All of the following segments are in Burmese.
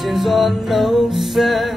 ချင်းစွာနှုတ်ဆက်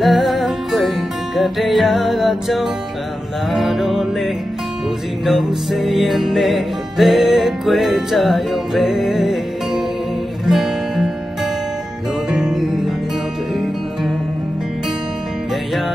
လမ်းခွေကတရားကကြောင်းအလာတော်လေးကိုစီနှုတ်စေရင်နဲ့တဲ့ခွေကြရုံပဲ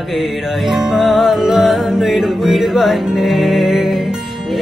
ခဲ့တိုင်းမှာလွမ်းတွေတို့ဝီတစ်ပိုင်းနဲ့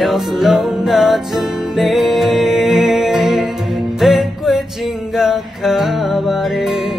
ရောက်စလုံးနာချင်တဲ့ခွေချင်းကခါပါတယ်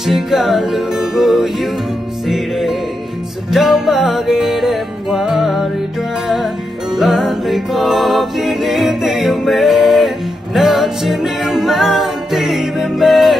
ချစ်ကလူကိုယူစေတယ်စတောင်းပါခဲ့တဲ့ဘဝတွေတွင်လမ်းတွေပေါ်ပြင်းနေတဲ့ယူမဲ့နာချင်နေမှတည်ပေမဲ့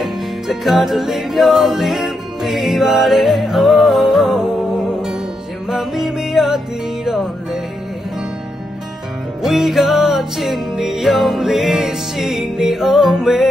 တခါတလေပြောလိမ့်မိပါတယ် oh ဝီကချင်နေအောင်လေးရှိနေအောင်မေ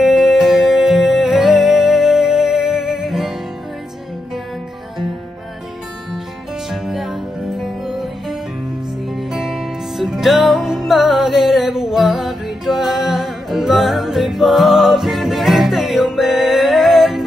တောင်းမာခဲ့တဲ့ဘဝတွေတွင်အလန်းတွေပေါ်ဖြစ်နေတဲ့ယုံမဲ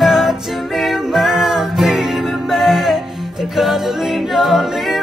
နာချင်မမသိမမဲတခါတလေမျောလေး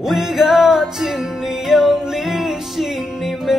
为何情你用力，心里没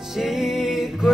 记挂？